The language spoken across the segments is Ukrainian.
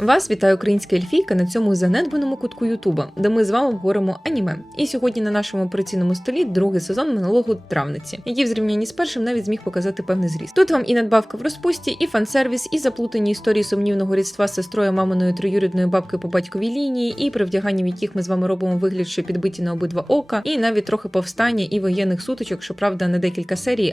Вас вітає українська ельфійка на цьому занедбаному кутку Ютуба, де ми з вами говоримо аніме. І сьогодні на нашому операційному столі другий сезон монологу травниці, який в зрівнянні з першим навіть зміг показати певний зріст. Тут вам і надбавка в розпусті, і фан-сервіс, і заплутані історії сумнівного рідства з сестрою маминої троюрідної бабки по батьковій лінії, і при вдяганні в яких ми з вами робимо вигляд, що підбиті на обидва ока, і навіть трохи повстання і воєнних сутичок, щоправда, не декілька серій,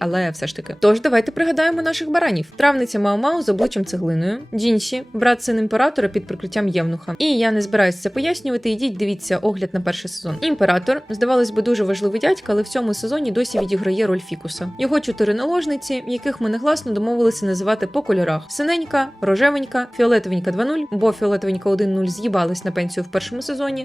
але все ж таки. Тож давайте пригадаємо наших баранів. Травниця Мао-Мао з обличчям цеглиною, Джінші, брат син імператора під прикриттям Євнуха. І я не збираюся це пояснювати. Ідіть, дивіться огляд на перший сезон. Імператор, здавалось би, дуже важливий дядька, але в цьому сезоні досі відіграє роль фікуса. Його чотири наложниці, яких ми негласно домовилися називати по кольорах: синенька, рожевенька, фіолетовенька 2.0, бо фіолетовенька 1.0 з'їбались на пенсію в першому сезоні,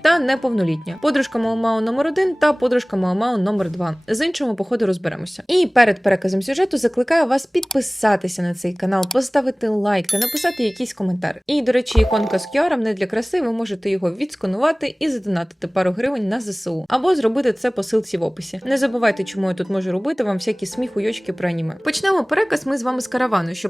та неповнолітня. Подружка Мао-Мао номер 1 та подружка Мао-Мао номер 2. З іншими, походу, розберемося. І перед переказом сюжету закликаю вас підписатися на цей канал, поставити лайк та написати якийсь коментар. І, до речі, іконка з QR не для краси, ви можете його відсканувати і задонатити пару гривень на ЗСУ, або зробити це по силці в описі. Не забувайте, чому я тут можу робити вам всякі сміхуйочки про аніме. Почнемо переказ ми з вами з каравану, що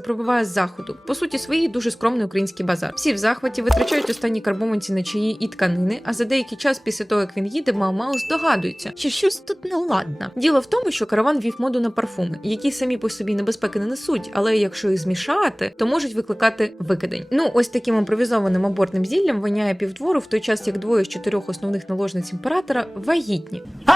прибуває з заходу. По суті, своїй дуже скромний український базар. Всі в захваті витрачають останні карбованці на чаї і тканини. А за деякий час після того, як він їде, Мао-Мао здогадується, що щось тут неладно. Діло в тому, що караван вів моду на парфуми, які самі по собі небезпеки не несуть, але якщо їх змішати, то можуть викликати викидень. Ну ось таким імпровізованим абортним зіллям виняє півдвору, в той час як двоє з чотирьох основних наложниць імператора вагітні.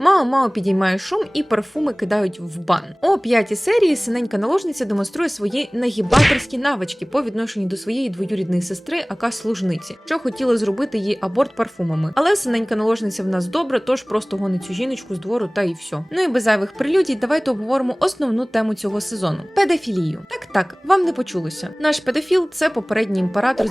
Мао-Мао підіймає шум і парфуми кидають в бан. О п'ятій серії синенька наложниця демонструє свої нагібаторські навички по відношенню до своєї двоюрідної сестри, ака служниці, що хотіла зробити їй аборт парфумами. Але синенька наложниця в нас добра, тож просто гонить цю жіночку з двору та і все. Ну і без зайвих прелюдій, давайте обговоримо основну тему цього сезону педофілію. Так, так, вам не почулося. Наш педофіл це попередній імператор з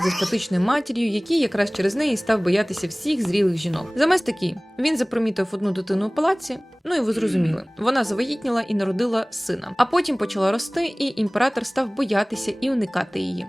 деспотичною матір'ю, який якраз через неї став боятися всіх зрілих жінок. Замес такий, він запримітив одну дитину палаці. Ну і ви зрозуміли, вона завагітніла і народила сина. А потім почала рости, і імператор став боятися і уникати її.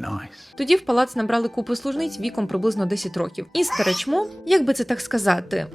Nice. Тоді в палац набрали купу служниць віком приблизно 10 років. І старечмо, як би це так сказати,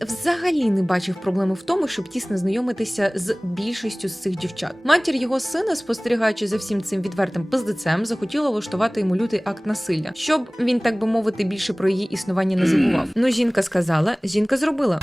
взагалі не бачив проблеми в тому, щоб тісно знайомитися з більшістю з цих дівчат. Матір його сина, спостерігаючи за всім цим відвертим пиздецем, захотіла влаштувати йому лютий акт насилля, щоб він, так би мовити, більше про її існування не забував. Ну, жінка сказала, жінка зробила.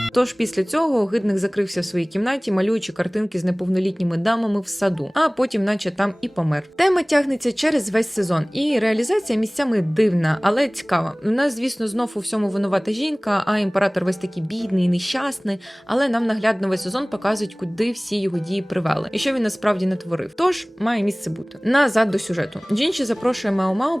Тож після цього огидник закрився в своїй кімнаті, малюючи картинки з неповнолітніми дамами в саду, а потім, наче там і помер. Тема тягнеться через весь сезон, і реалізація місцями дивна, але цікава. У нас, звісно, знов у всьому винувата жінка, а імператор весь такий бідний, нещасний. Але нам наглядно весь сезон показують, куди всі його дії привели, і що він насправді не творив. Тож має місце бути. Назад до сюжету. Джінші запрошує Мао-Мао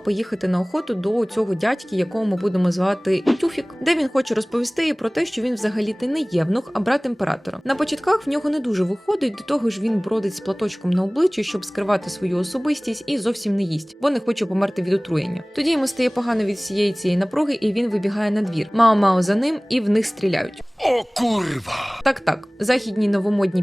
поїхати на охоту до цього дядьки, якого ми будемо звати Тюфік, де він хоче розповісти про те, що він взагалі не євнух, а брат імператора. На початках в нього не дуже виходить, до того ж він бродить з платочком на обличчі, щоб скривати свою особистість, і зовсім не їсть, бо не хоче померти від отруєння. Тоді йому стає погано від всієї цієї напруги, і він вибігає на двір. Мао-Мао за ним, і в них стріляють. О, курва! Так, так, західні новомодні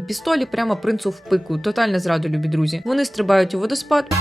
пістолі прямо принцу в пику. Тотальна зрада, любі друзі. Вони стрибають у водоспад.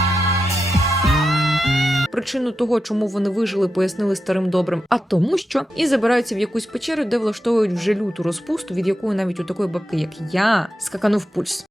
Причину того, чому вони вижили, пояснили старим добрим, а тому, що і забираються в якусь печеру, де влаштовують вже люту розпусту, від якої навіть у такої бабки, як я, скаканув пульс.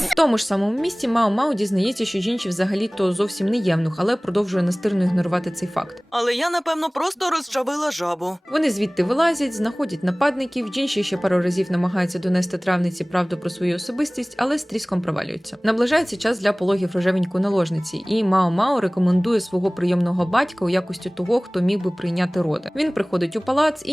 В тому ж самому місці Мао Мао дізнається, що жінчі взагалі то зовсім не євнух, але продовжує настирно ігнорувати цей факт. Але я, напевно, просто розчавила жабу. Вони звідти вилазять, знаходять нападників. Джінші ще пару разів намагається донести травниці правду про свою особистість, але з тріском провалюється. Наближається час для пологів рожевенької наложниці, і Мао Мао рекомендує свого прийомного батька у якості того, хто міг би прийняти роди. Він приходить у палац, і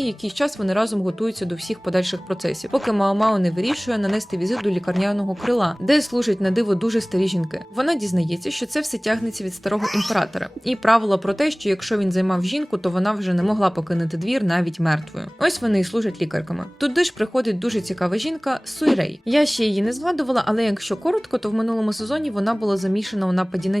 якийсь час вони разом готуються до всіх подальших процесів, поки Мао Мао не вирішує нанести візит до лікарняного крила, де служать на диво дуже старі жінки. Вона дізнається, що це все тягнеться від старого імператора, і правило про те, що якщо він займав жінку, то вона вже не могла покинути двір навіть мертвою. Ось вони і служать лікарками. Туди ж приходить дуже цікава жінка Суйрей. Я ще її не згадувала, але якщо коротко, то в минулому сезоні вона була замішана у нападі на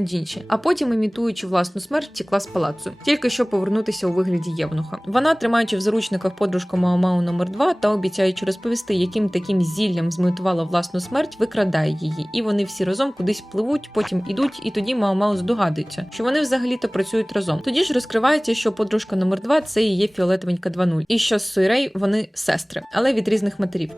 Джінші, а потім, імітуючи власну смерть, втікла з палацу, тільки щоб повернутися у вигляді євнуха. Вона, тримаючи в заручниках подружку Мао-Мао номер 2 та обіцяючи розповісти, яким таким зіллям змитувала власну смерть, викрадає її. Її, і вони всі разом кудись пливуть, потім ідуть, і тоді Мао Мао здогадується, що вони взагалі-то працюють разом. Тоді ж розкривається, що подружка номер 2 це є фіолетовенька 2.0, і що з Суйрей вони сестри, але від різних матерів.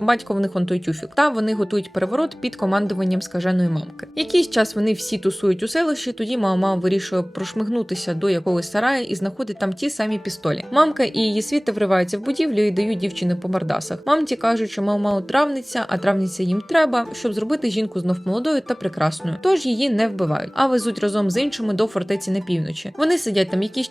Батько в них он той тюфік. Та вони готують переворот під командуванням скаженої мамки. Якийсь час вони всі тусують у селищі. Тоді Мао Мао вирішує прошмигнутися до якогось сараю і знаходить там ті самі пістолі. Мамка і її світи вриваються в будівлю і дають дівчини по мордасах. Мамці кажуть, що Мао Мао травниця, а травниця їм треба, щоб зробити жінку знов молодою та прекрасною. Тож її не вбивають, а везуть разом з іншими до фортеці на півночі. Вони сидять там якийсь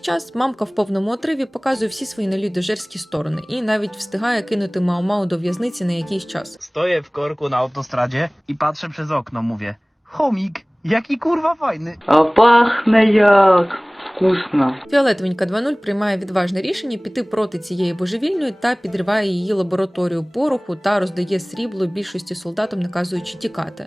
час. Мамка в повному отриві показує всі свої нелюдожерські сторони і навіть встигає кинути Мао Мао до в'язниці на якийсь час. Stoję w korku na autostradzie i patrzę przez okno, mówię Chomik, jaki kurwa fajny. А пахне як вкусно. Фіолетовенька 2.0 приймає відважне рішення піти проти цієї божевільної та підриває її лабораторію пороху та роздає срібло більшості солдатам, наказуючи тікати.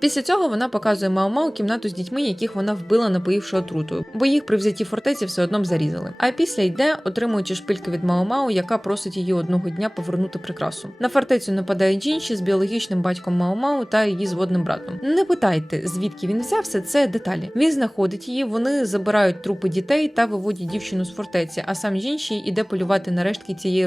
Після цього вона показує Мао Мао кімнату з дітьми, яких вона вбила, напоївши отрутою, бо їх при взятті фортеці все одно зарізали. А після йде, отримуючи шпильки від Мао Мао, яка просить її одного дня повернути прикрасу. На фортецю нападає Джінші з біологічним батьком Мао Мао та її зводним братом. Не питайте, звідки він взявся, це деталі. Він знаходить її, вони забирають трупи дітей та виводять дівчину з фортеці, а сам Жінші йде полювати на рештки цієї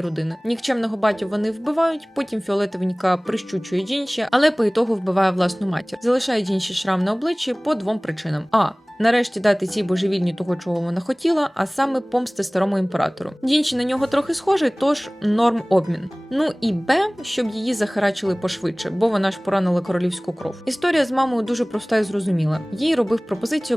родини. Нікчемного батю вони вбивають, потім фіолетовенька прищучує Джінші, але по ітогу вбиває власну матір. Залишає Джінші шрам на обличчі по двом причинам: а Нарешті дати цій божевільні того, чого вона хотіла, а саме помсти старому імператору. Дінчі на нього трохи схожий, тож норм обмін. Ну і Б, щоб її захарачили пошвидше, бо вона ж поранила королівську кров. Історія з мамою дуже проста і зрозуміла. Їй робив пропозицію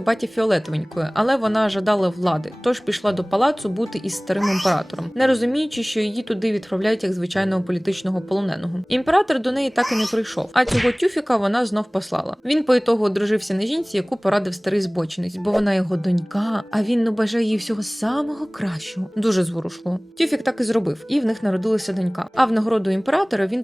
баті Фіолетовенькою, але вона жадала влади, тож пішла до палацу бути із старим імператором, не розуміючи, що її туди відправляють як звичайного політичного полоненого. Імператор до неї так і не прийшов. А цього тюфіка вона знов послала. Він по ітогу одружився на жінці, яку порадив старий збочинець, бо вона його донька, а він ну бажає їй всього самого кращого. Дуже зворушливо. Тюфік так і зробив, і в них народилася донька. А в нагороду імператора він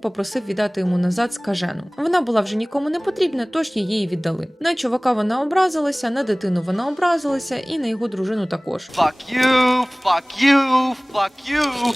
попросив віддати йому назад скажену. Вона була вже нікому не потрібна, тож її віддали. На чувака вона образилася, на дитину вона образилася, і на його дружину також. Fuck you, fuck you, fuck you.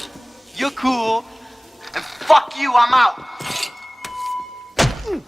You're cool. And fuck you, I'm out.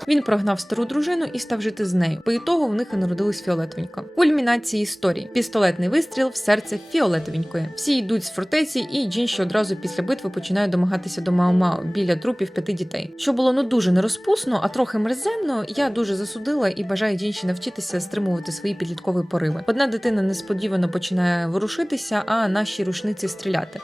Він прогнав стару дружину і став жити з нею. По ітогу в них і народилась фіолетовенька. Кульмінація історії: пістолетний вистріл в серце фіолетовенької. Всі йдуть з фортеці, і Джінші одразу після битви починає домагатися до Мао-Мао біля трупів п'яти дітей. Що було ну дуже нерозпусно, а трохи мерзенно. Я дуже засудила і бажаю Джінші навчитися стримувати свої підліткові пориви. Одна дитина несподівано починає ворушитися, а наші рушниці стріляти.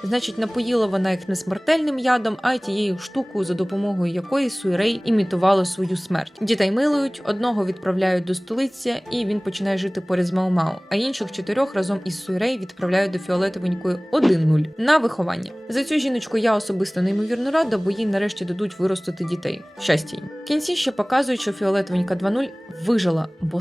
Значить, напоїла вона їх не смертельним ядом, а тією штукою, за допомогою якої Суйрей імітувала свою смерть. Дітей милують, одного відправляють до столиці, і він починає жити поряд з Мао-Мао, а інших чотирьох разом із Суйрей відправляють до фіолетовенької 1-0 на виховання. За цю жіночку я особисто неймовірно рада, бо їй нарешті дадуть виростити дітей. Щастя їм. В кінці ще показують, що фіолетовенька 2-0 вижила, бо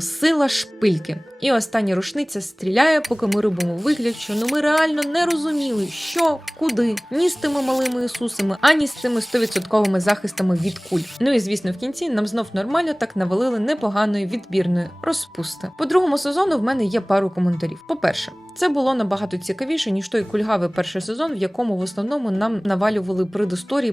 сила шпильки. І остання рушниця стріляє, поки ми робимо вигляд, що ну ми реально не розуміли, що, куди, ні з тими малими ісусами, ані з цими 100% захистами від куль. Ну і звісно, в кінці нам знов нормально так навалили непоганої відбірної розпусти. По другому сезону в мене є пару коментарів. По-перше, це було набагато цікавіше, ніж той кульгавий перший сезон, в якому в основному нам навалювали предісторії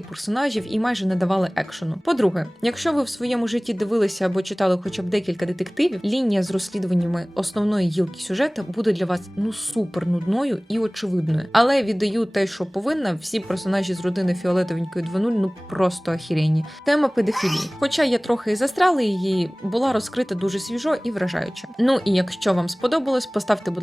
персонажів і майже не давали екшену. По-друге, якщо ви в своєму житті дивилися або читали хоча б декілька детективів, лінія з розслідуваннями основної гілки сюжету буде для вас ну супер нудною і очевидною. Але віддаю те, що повинна, всі персонажі з родини Фіолетовенької 2.0 ну просто охеренні. Тема педофілії. Хоча я трохи і застряла її, була розкрита дуже свіжо і вражаюче. Ну і якщо вам сподобалось, поставте, будь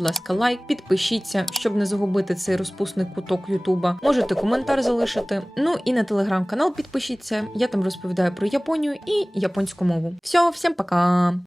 ласка, лайк, підпишіться, щоб не загубити цей розпусний куток Ютуба. Можете коментар залишити. Ну і на телеграм-канал підпишіться. Я там розповідаю про Японію і японську мову. Все, всім пока!